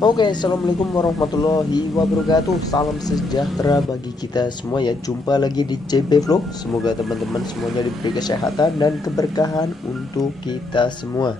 Hai assalamualaikum warahmatullahi wabarakatuh. Salam sejahtera bagi kita semua ya. Jumpa lagi di JB Vlog. Semoga teman-teman semuanya diberi kesehatan dan keberkahan untuk kita semua.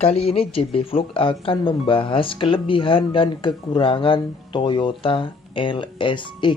Kali ini JB Vlog akan membahas kelebihan dan kekurangan Toyota LSX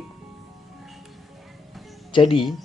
Jadi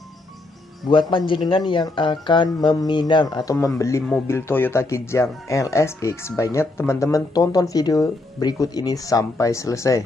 Buat panjenengan yang akan meminang atau membeli mobil Toyota Kijang LSX, sebaiknya teman-teman tonton video berikut ini sampai selesai.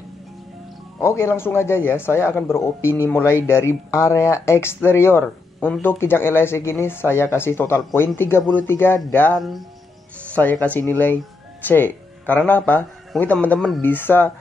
Oke, langsung aja ya. Saya akan beropini mulai dari area eksterior. Untuk Kijang LSX ini saya kasih total poin 33 dan saya kasih nilai C. Karena apa? Mungkin teman-teman bisa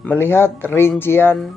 melihat rincian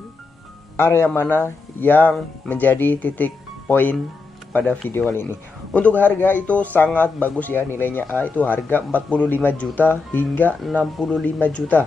area mana yang menjadi titik poin pada video kali ini. Untuk harga itu sangat bagus ya nilainya A itu harga 45 juta hingga 65 juta.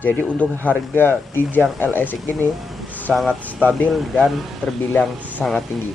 Jadi untuk harga Kijang LSX ini sangat stabil dan terbilang sangat tinggi.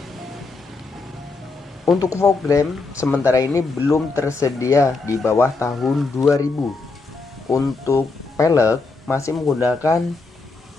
Untuk fog lamp sementara ini belum tersedia di bawah tahun 2000 untuk pelek masih menggunakan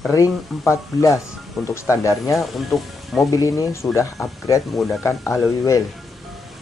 ring 14 untuk standarnya untuk mobil ini sudah upgrade menggunakan alloy wheel.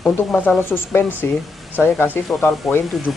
Untuk masalah suspensi saya kasih total poin 70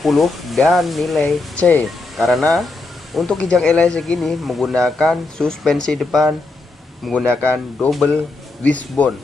dan nilai C. Karena untuk Kijang LSX ini menggunakan suspensi depan menggunakan double wishbone.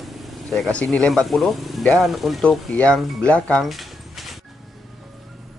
Saya kasih nilai 40 dan untuk yang belakang.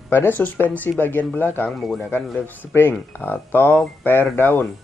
Pada suspensi bagian belakang menggunakan leaf spring atau per down.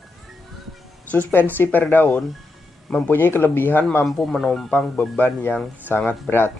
Suspensi per daun mempunyai kelebihan mampu menompang beban yang sangat berat.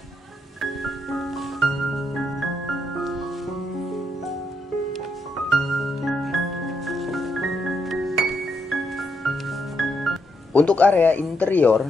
Untuk area interior,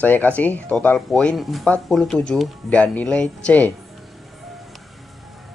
saya kasih total poin 47 dan nilai C.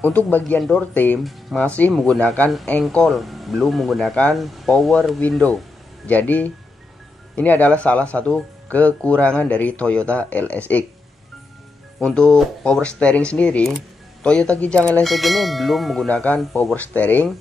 Untuk bagian door trim masih menggunakan engkol, belum menggunakan power window. Jadi ini adalah salah satu kekurangan dari Toyota LSX. Untuk power steering sendiri, Toyota Kijang LSX ini belum menggunakan power steering.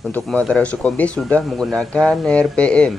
Untuk motor kombi sudah menggunakan RPM.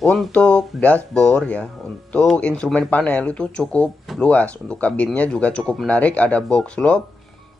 Untuk dashboard ya, untuk instrumen panel itu cukup luas. Untuk kabinnya juga cukup menarik, ada box lock,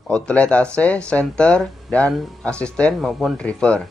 outlet AC, center, dan asisten maupun driver.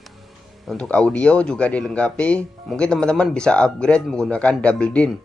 Untuk audio juga dilengkapi. Mungkin teman-teman bisa upgrade menggunakan double din.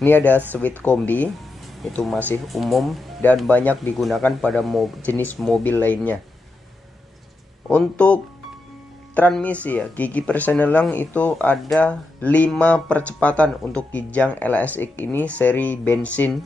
Ini ada switch kombi, itu masih umum dan banyak digunakan pada jenis mobil lainnya. Untuk transmisi ya gigi persenelang itu ada 5 percepatan untuk Kijang LSX ini seri bensin.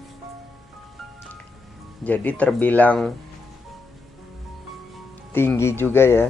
Jadi terbilang tinggi juga ya.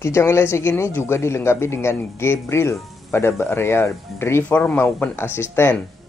Kijang LSX ini juga dilengkapi dengan Gabriel pada area driver maupun asisten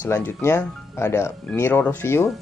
selanjutnya ada mirror view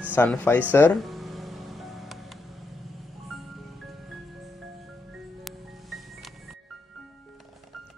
sun visor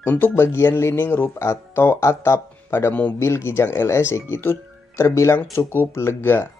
Untuk bagian lining roof atau atap pada mobil Kijang LSX itu terbilang cukup lega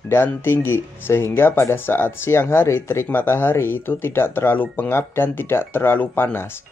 dan tinggi sehingga pada saat siang hari terik matahari itu tidak terlalu pengap dan tidak terlalu panas.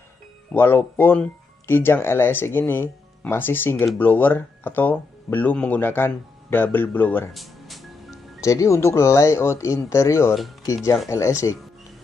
Walaupun Kijang LSX ini masih single blower atau belum menggunakan double blower. Jadi untuk layout interior Kijang LSX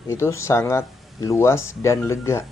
itu sangat luas dan lega.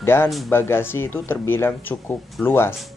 Dan bagasi itu terbilang cukup luas.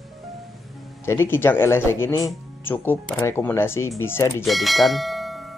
Jadi Kijang LSX ini cukup rekomendasi bisa dijadikan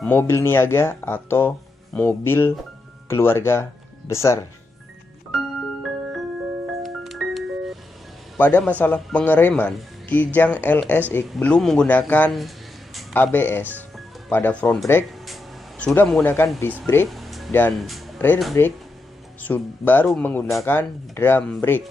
mobil niaga atau mobil keluarga besar. Pada masalah pengereman, Kijang LSX belum menggunakan ABS. Pada front brake sudah menggunakan disc brake dan rear brake baru menggunakan drum brake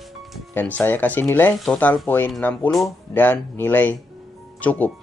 dan saya kasih nilai total poin 60 dan nilai cukup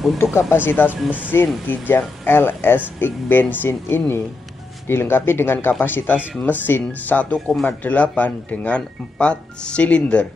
Untuk kapasitas mesin Kijang LSX bensin ini dilengkapi dengan kapasitas mesin 1,8 dengan 4 silinder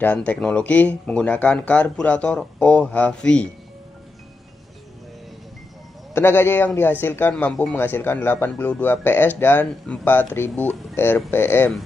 dan teknologi menggunakan karburator OHV. Tenaganya yang dihasilkan mampu menghasilkan 82 PS dan 4000 RPM.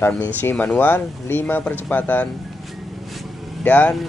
Transmisi manual 5 percepatan dan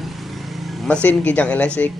Mesin kijang elektrik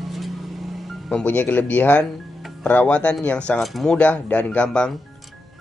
mempunyai kelebihan perawatan yang sangat mudah dan gampang.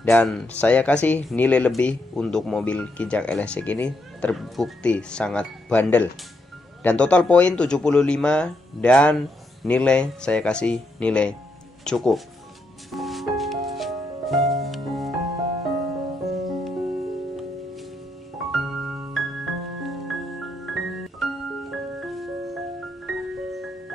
Dan saya kasih nilai lebih untuk mobil kijang elektrik ini terbukti sangat bandel. Dan total poin 75 dan nilai saya kasih nilai cukup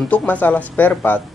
Untuk masalah spare part,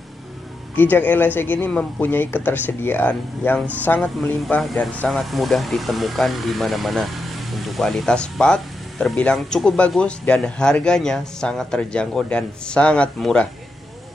Kijang LSX ini mempunyai ketersediaan yang sangat melimpah dan sangat mudah ditemukan di mana-mana. Untuk kualitas part terbilang cukup bagus dan harganya sangat terjangkau dan sangat murah.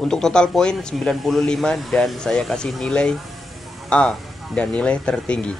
Untuk total poin 95 dan saya kasih nilai A dan nilai tertinggi.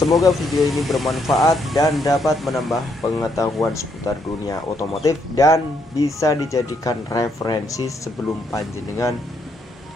Semoga video ini bermanfaat dan dapat menambah pengetahuan seputar dunia otomotif dan bisa dijadikan referensi sebelum panjenengan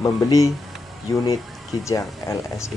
membeli unit Kijang LSI.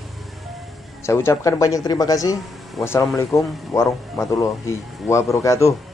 Saya ucapkan banyak terima kasih. Wassalamualaikum warahmatullahi wabarakatuh.